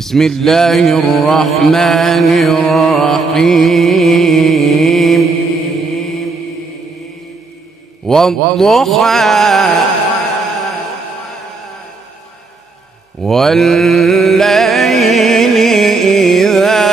بسم الله الرحمن الرحيم. والضحى والليل إذا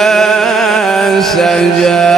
سجى.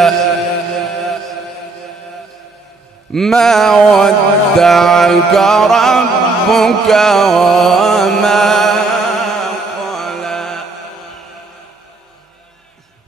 ما ودعك ربك وما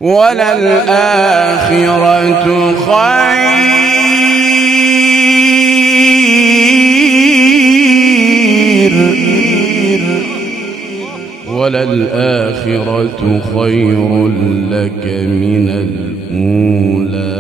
وللآخرة خير. وللآخرة خير لك من الأولى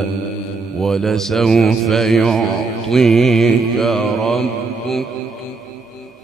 ولسوف يعطيك ربك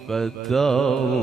فترضى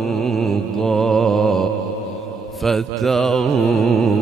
فترضى.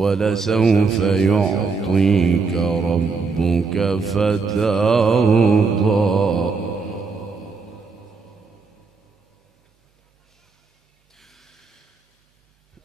ولسوف يعطيك ربك فترضى.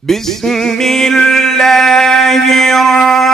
بسم الله الرحمن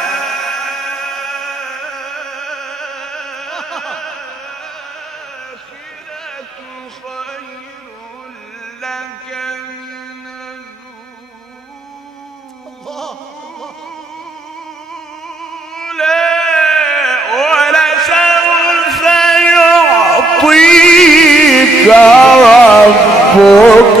ربك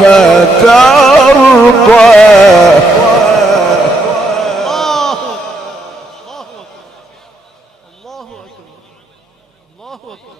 فترضى الله أكبر الله أكبر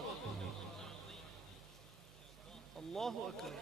الله أكبر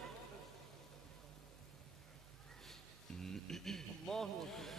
الله أكبر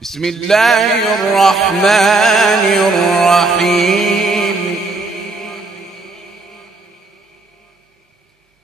بسم الله الرحمن الرحيم.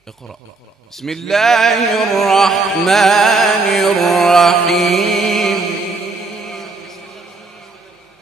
اقرأ. بسم الله الرحمن الرحيم.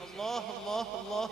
الله الله الله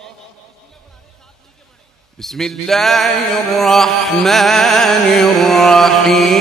بسم الله الرحمن الرحيم.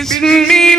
بسم الله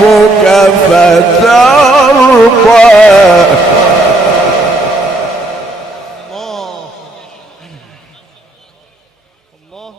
ربك فترضى. الله الله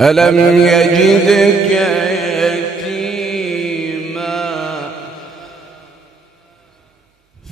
ألم يجدك يتيما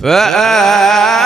فآوى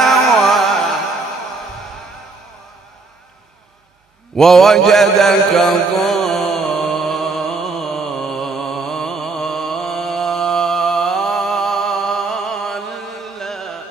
ووجدك ضالا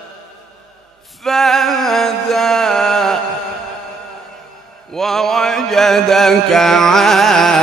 فهدى ووجدك عائلا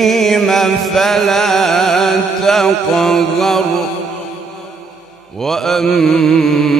الجحيم فلا تقهر. وأما